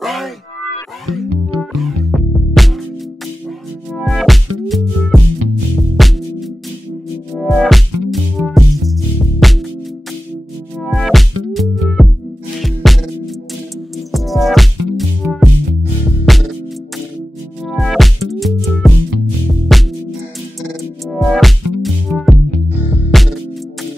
right.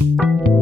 You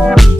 Thank